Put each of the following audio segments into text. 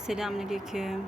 Selamünaleyküm.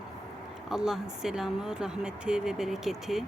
Allah'ın selamı, rahmeti ve bereketi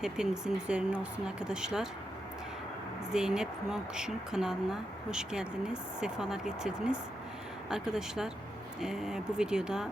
hepinizin üzerine olsun arkadaşlar. Zeynep Monkuş'un kanalına hoş geldiniz. Sefalar getirdiniz. Arkadaşlar eee, bu videoda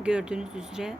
gördüğünüz üzere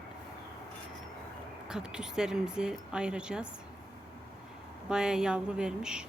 kaktüslerimizi ayıracağız. Baya yavru vermiş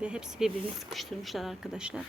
ve hepsi birbirini sıkıştırmışlar arkadaşlar.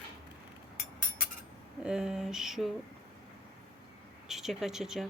Eee, şu çiçek açacak,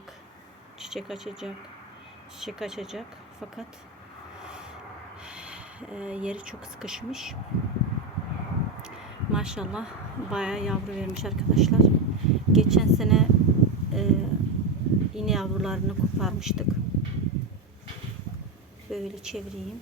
çiçek açacak, çiçek açacak. Fakat e, yeri çok sıkışmış. Maşallah bayağı yavru vermiş arkadaşlar. Geçen sene e, iğne yavrularını koparmıştık. Böyle çevireyim.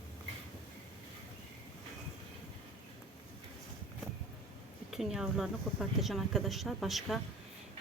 Bütün yavrularını kopartacağım arkadaşlar. Başka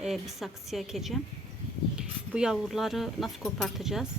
e, bir saksıya ekeceğim. Bu yavruları nasıl kopartacağız?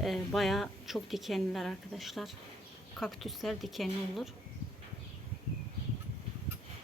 E, Baya çok dikenliler arkadaşlar. Kaktüsler dikenli olur.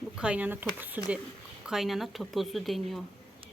Bu kaynana topusu de, kaynana topuzu deniyor.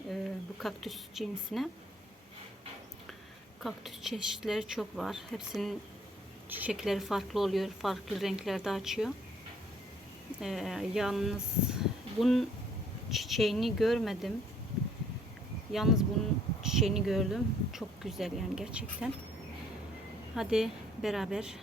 e, bu kaktüs cinsine. Kaktüs çeşitleri çok var. Hepsinin çiçekleri farklı oluyor. Farklı renklerde açıyor. E, yalnız bunun çiçeğini görmedim. Yalnız bunun çiçeğini gördüm. Çok güzel yani gerçekten. Hadi beraber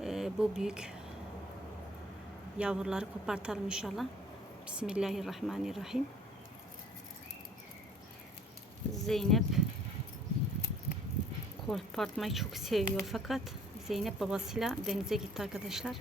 e, bu büyük yavruları kopartalım inşallah. Bismillahirrahmanirrahim. Zeynep kopartmayı çok seviyor fakat Zeynep babasıyla denize gitti arkadaşlar.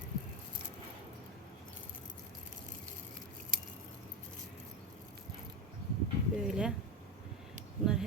Böyle.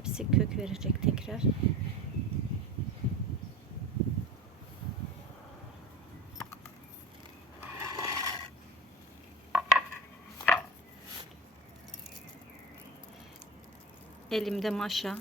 Hepsi kök verecek tekrar. Elimde maşa.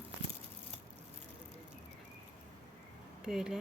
Böyle.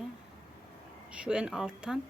Şu en alttan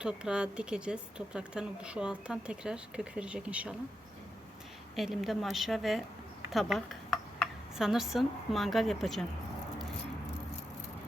toprağa dikeceğiz. Topraktan şu alttan tekrar kök verecek inşallah. Elimde maşa ve tabak. Sanırsın mangal yapacağım.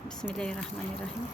Bismillahirrahmanirrahim.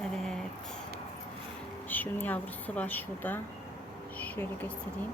Evet. Şunun yavrusu var şurada. Şöyle göstereyim.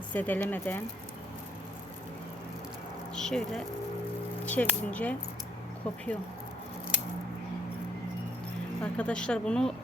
Zedelemeden şöyle çevirince kopuyor. Arkadaşlar bunu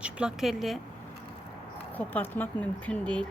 çıplak elle kopartmak mümkün değil.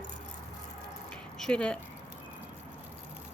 Şöyle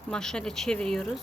maşayla çeviriyoruz.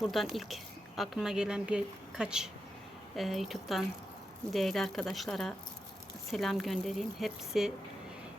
Buradan ilk aklıma gelen birkaç e, YouTube'dan değerli arkadaşlara selam göndereyim. Hepsi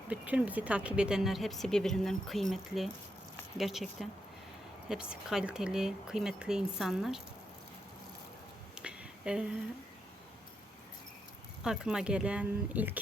bütün bizi takip edenler hepsi birbirinden kıymetli. Gerçekten. Hepsi kaliteli, kıymetli insanlar. E, aklıma gelen ilk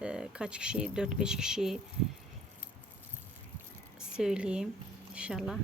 e, kaç kişi, 4-5 kişi söyleyeyim inşallah.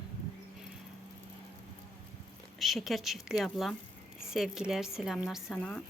Şeker Çiftli ablam. Sevgiler, selamlar sana.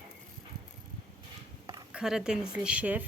Karadenizli şef.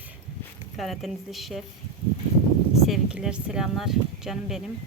Karadenizli şef. Sevgiler, selamlar canım benim.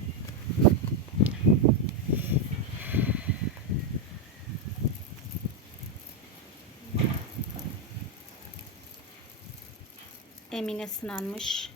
Emine sınanmış.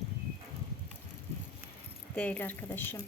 Değil arkadaşım.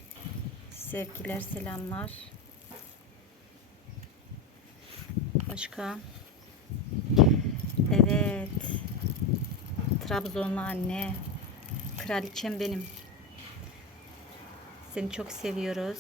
Sevgiler, selamlar. Başka? Evet. Trabzonlu anne. Kraliçem benim. Seni çok seviyoruz.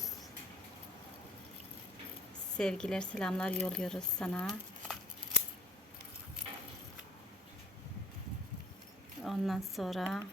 Sevgiler, selamlar yolluyoruz sana. Ondan sonra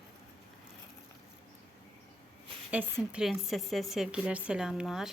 Esin Prenses'e sevgiler, selamlar.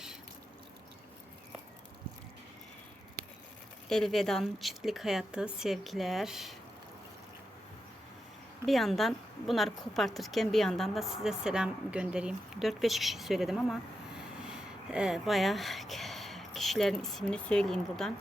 Elvedan çiftlik hayatı sevgiler. Bir yandan bunları kopartırken bir yandan da size selam göndereyim. 4-5 kişi söyledim ama e, bayağı kişilerin ismini söyleyeyim buradan.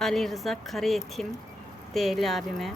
Ali Rıza Karayetim değerli abime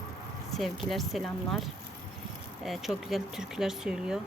sevgiler selamlar. E, çok güzel türküler söylüyor.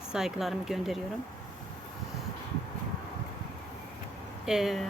Saygılarımı gönderiyorum. E,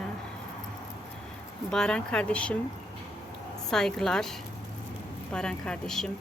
Baran kardeşim saygılar. Baran kardeşim.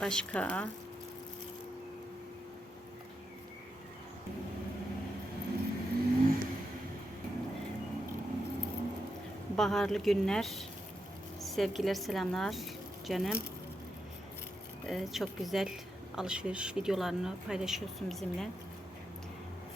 Başka Baharlı günler. Sevgiler, selamlar canım. Ee, çok güzel alışveriş videolarını paylaşıyorsun bizimle.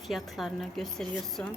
Fiyatlarını gösteriyorsun.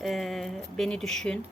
Ee, beni düşün.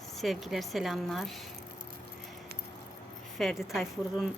Sevgiler, selamlar. Ferdi Tayfur'un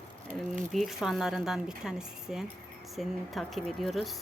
büyük fanlarından bir tanesisin. Seni takip ediyoruz.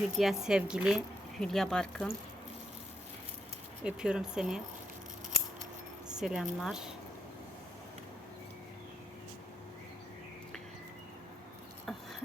Hülya sevgili Hülya Barkın. Öpüyorum seni. Selamlar.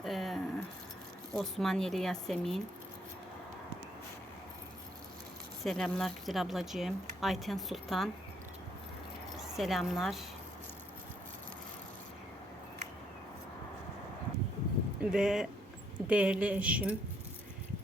Ee, Osmaniyeli Yasemin. Selamlar güzel ablacığım. Ayten Sultan. Selamlar. Ve değerli eşim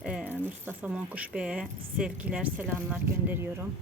ee, Mustafa Monkuş Bey'e sevgiler, selamlar gönderiyorum.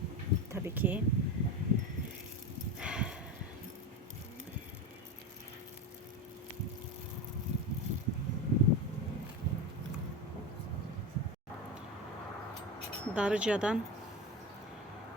Tabii ki. Darıca'dan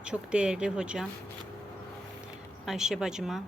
çok değerli hocam Ayşe bacıma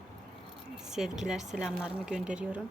sevgiler, selamlarımı gönderiyorum.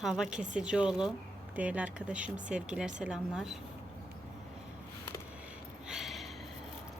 Hava Kesicioğlu değerli arkadaşım sevgiler selamlar.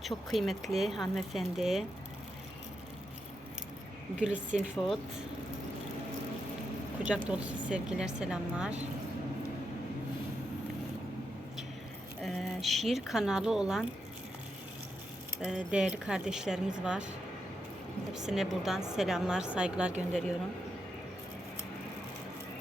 Çok kıymetli hanımefendi Gülisin Fot kucak dolusu sevgiler selamlar. Ee, şiir kanalı olan e, değerli kardeşlerimiz var. Hepsine buradan selamlar, saygılar gönderiyorum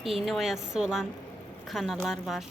iğne oyası olan kanallar var.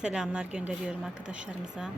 Selamlar gönderiyorum arkadaşlarımıza.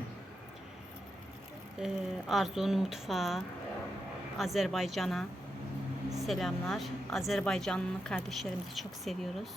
Ee, Arzu'nun mutfağı, Azerbaycan'a selamlar. Azerbaycanlı kardeşlerimizi çok seviyoruz.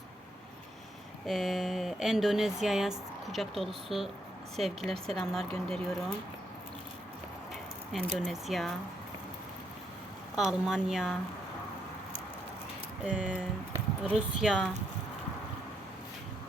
Ee, Endonezya'ya kucak dolusu sevgiler, selamlar gönderiyorum. Endonezya, Almanya, ee, Rusya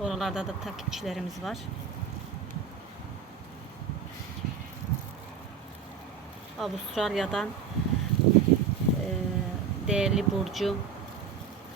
oralarda da takipçilerimiz var. Avustralya'dan e, değerli Burcu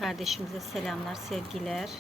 kardeşimize selamlar, sevgiler.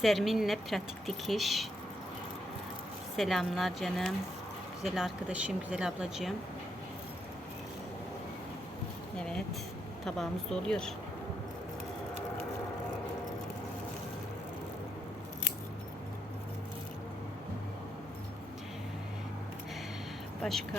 Sermin'le pratik dikiş. Selamlar canım. Güzel arkadaşım, güzel ablacığım. Evet tabağımız doluyor. Başka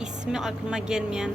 ismi aklıma gelmeyen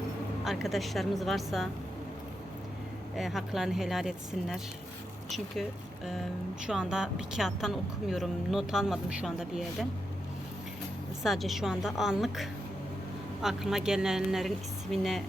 arkadaşlarımız varsa e, haklarını helal etsinler. Çünkü e, şu anda bir kağıttan okumuyorum. Not almadım şu anda bir yerden. Sadece şu anda anlık aklıma gelenlerin ismine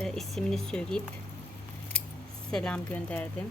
e, ismini söyleyip selam gönderdim.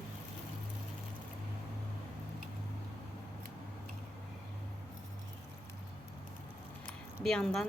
Bir yandan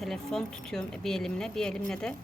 telefon tutuyorum bir elimle, bir elimle de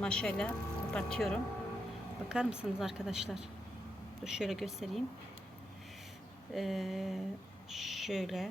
maşayla kapatıyorum. Bakar mısınız arkadaşlar? Dur şöyle göstereyim. Ee, şöyle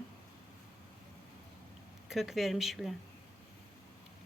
Kök vermiş bile.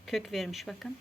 Kök vermiş bakın.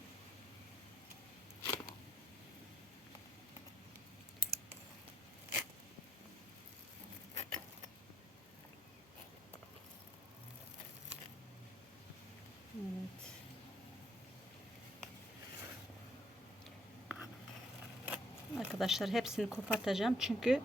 Arkadaşlar. Hepsini kopartacağım. Çünkü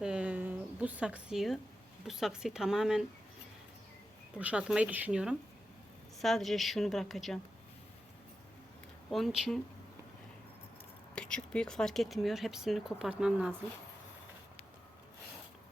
e, bu saksıyı bu saksıyı tamamen boşaltmayı düşünüyorum. Sadece şunu bırakacağım. Onun için küçük büyük fark etmiyor. Hepsini kopartmam lazım.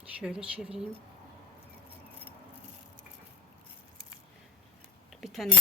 Şöyle çevireyim. Bir tane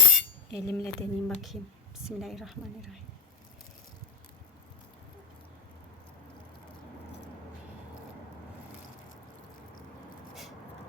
elimle deneyeyim bakayım. Bismillahirrahmanirrahim.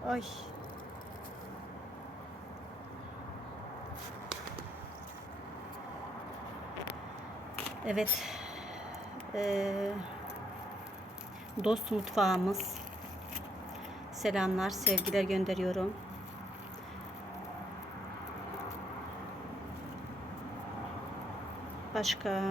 Ay. Evet. Ee, dost mutfağımız. Selamlar, sevgiler gönderiyorum. Başka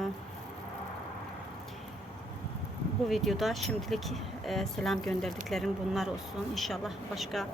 bu videoda şimdilik e, selam gönderdiklerim bunlar olsun. İnşallah başka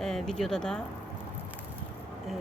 e, videoda da e,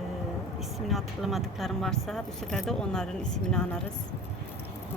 ismini hatırlamadıklarım varsa bu sefer de onların ismini anarız.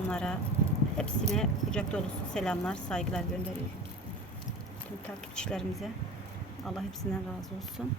Onlara hepsine kucak dolusu selamlar, saygılar gönderiyorum. Tüm takipçilerimize Allah hepsinden razı olsun.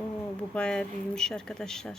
Oo, bu bayağı büyümüş arkadaşlar.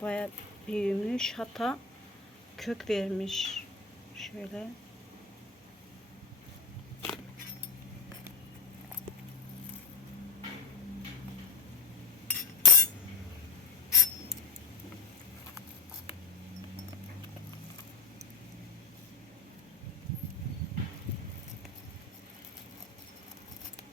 Bu bayağı büyümüş. Hatta kök vermiş. Şöyle.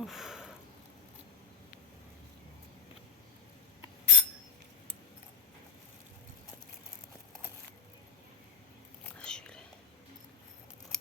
Of. Şöyle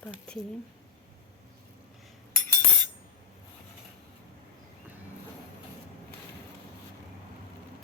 batayım.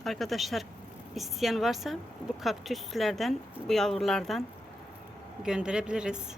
Arkadaşlar isteyen varsa bu kaktüslerden, bu yavrulardan gönderebiliriz.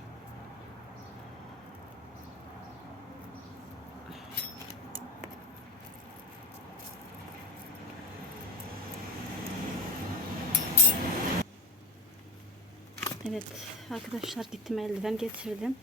Evet arkadaşlar gittim eldiven getirdim.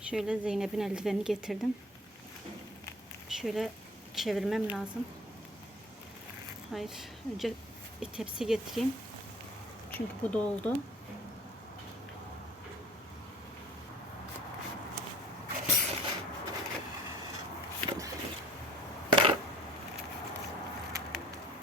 Şöyle Zeynep'in eldivenini getirdim. Şöyle çevirmem lazım. Hayır önce bir tepsi getireyim. Çünkü bu doldu.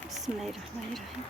Bismillahirrahmanirrahim.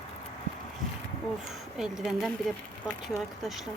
Of eldivenden bile batıyor arkadaşlar.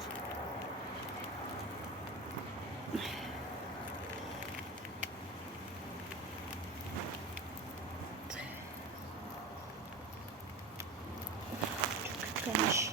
Çok kötüymüş.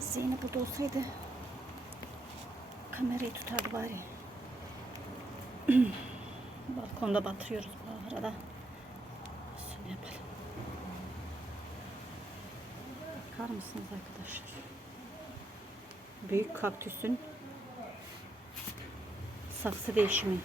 Zeynep burada olsaydı kamerayı tutardı bari. Balkonda batırıyoruz bu arada. Şöyle yapalım. Bakar mısınız arkadaşlar? Büyük kaktüsün saksı değişimi.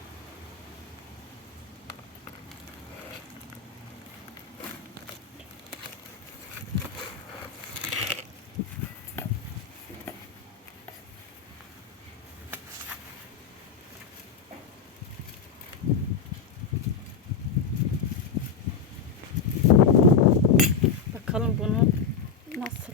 Bakalım bunu nasıl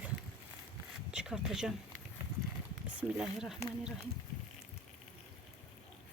çıkartacağım. Bismillahirrahmanirrahim.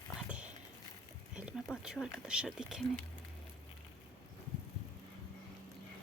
Hadi. Elime batıyor arkadaşlar dikeni.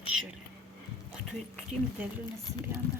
Şöyle kutuyu tutayım devrilmesin bir anda.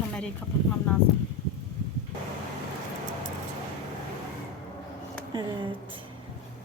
Kamerayı kapatmam lazım. Evet.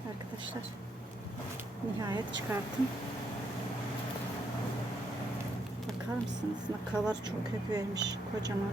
Arkadaşlar. Nihayet çıkarttım. bakar mısınız? Ne kadar çok kök vermiş kocaman.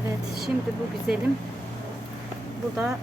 Evet şimdi bu güzelim. Bu da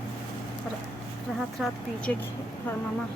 ra- rahat rahat büyüyecek parmağıma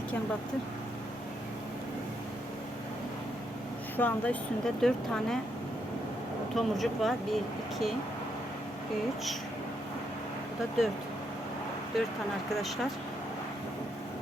diken battı. Şu anda üstünde dört tane tomurcuk var. Bir, iki, üç. Bu da dört. Dört tane arkadaşlar.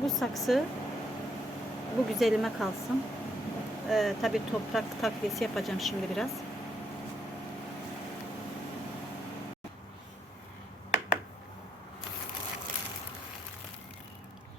Bu saksı bu güzelime kalsın. Ee, Tabi toprak takviyesi yapacağım şimdi biraz.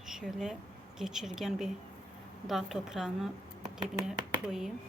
Şöyle geçirgen bir dağ toprağını dibine koyayım.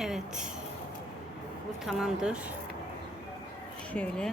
Evet. Bu tamamdır. Şöyle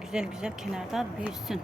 güzel güzel kenarda büyüsün.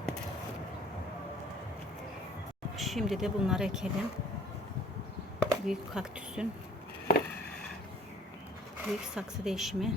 Şimdi de bunları ekelim. Büyük kaktüsün büyük saksı değişimi.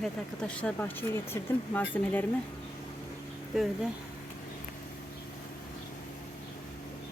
Evet arkadaşlar bahçeye getirdim malzemelerimi. Böyle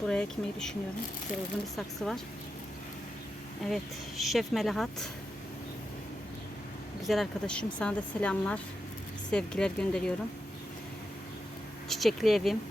buraya ekmeyi düşünüyorum. Böyle uzun bir saksı var. Evet, Şef Melahat. Güzel arkadaşım. Sana da selamlar, sevgiler gönderiyorum. Çiçekli evim.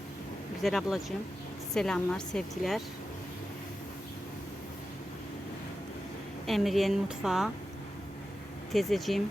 Güzel ablacığım. Selamlar, sevgiler. Emriye'nin mutfağı. Teyzeciğim,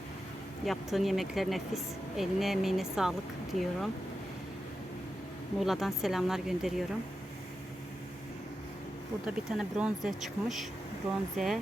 yaptığın yemekler nefis. Eline emeğine sağlık diyorum. Muğla'dan selamlar gönderiyorum. Burada bir tane bronze çıkmış. Bronze.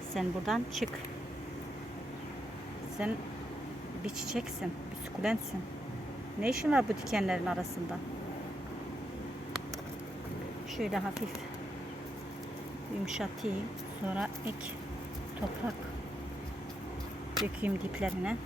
Sen buradan çık. Sen bir çiçeksin. Bir sukulentsin. Ne işin var bu dikenlerin arasında? Şöyle hafif yumuşatayım. Sonra ek toprak dökeyim diplerine.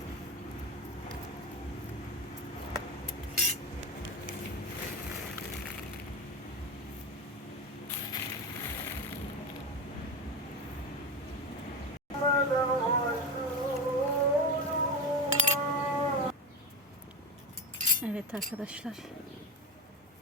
Evet arkadaşlar.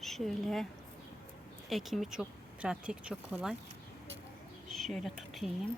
Şöyle ekimi çok pratik, çok kolay. Şöyle tutayım.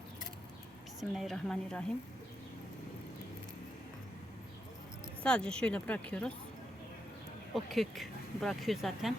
Bismillahirrahmanirrahim. Sadece şöyle bırakıyoruz. O kök bırakıyor zaten.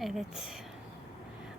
Evet.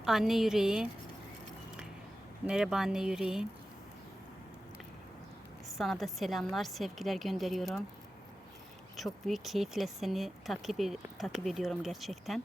Anne yüreği. Merhaba anne yüreği. Sana da selamlar, sevgiler gönderiyorum. Çok büyük keyifle seni takip takip ediyorum gerçekten.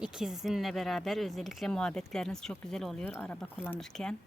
İkizinle beraber özellikle muhabbetleriniz çok güzel oluyor araba kullanırken.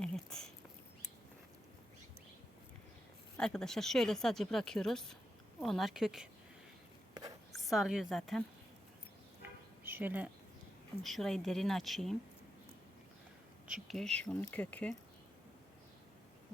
Evet. Arkadaşlar şöyle sadece bırakıyoruz. Onlar kök salıyor zaten. Şöyle şurayı derin açayım. Çünkü şunun kökü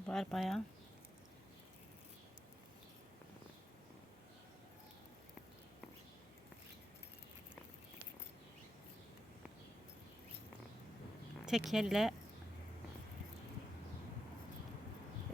var bayağı. Tek elle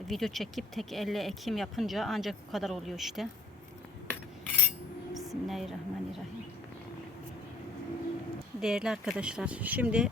video çekip tek elle ekim yapınca ancak bu kadar oluyor işte. Bismillahirrahmanirrahim. Değerli arkadaşlar, şimdi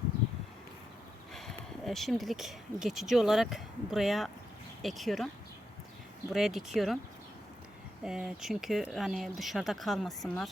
e, şimdilik geçici olarak buraya ekiyorum. Buraya dikiyorum. E, çünkü hani dışarıda kalmasınlar.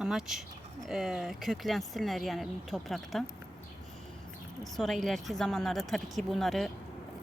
Amaç e, köklensinler yani toprakta. Sonra ileriki zamanlarda tabii ki bunları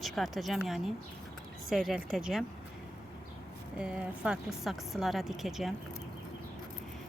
çıkartacağım yani. Seyrelteceğim. Farklı saksılara dikeceğim.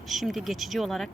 Şimdi geçici olarak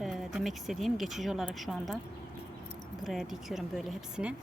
e, demek istediğim geçici olarak şu anda buraya dikiyorum böyle hepsini.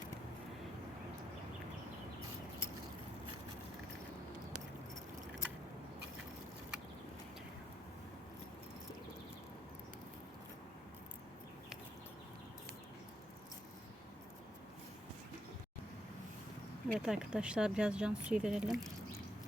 Evet arkadaşlar biraz can suyu verelim.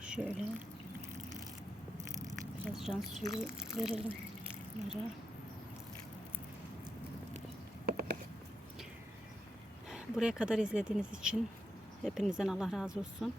Şöyle biraz can suyu verelim. Merhaba. Buraya kadar izlediğiniz için hepinizden Allah razı olsun.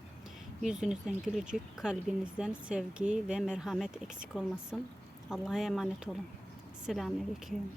Yüzünüzden gülücük, kalbinizden sevgi ve merhamet eksik olmasın. Allah'a emanet olun. Selamünaleyküm.